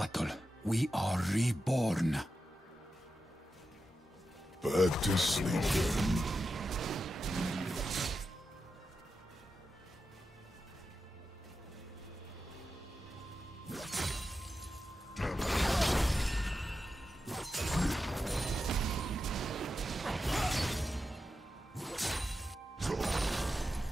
battle, we are reborn. Back to sleep then.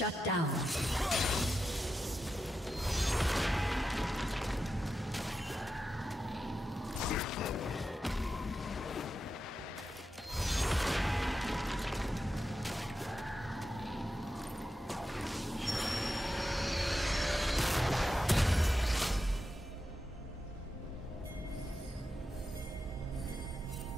Shut down.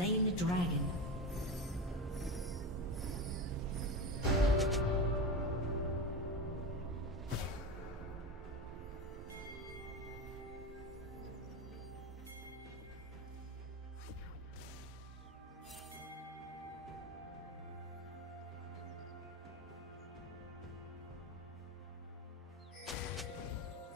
Slain the dragon.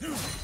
Hmm.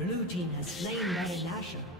Blue team has slain Baron Nashor.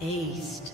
Aced.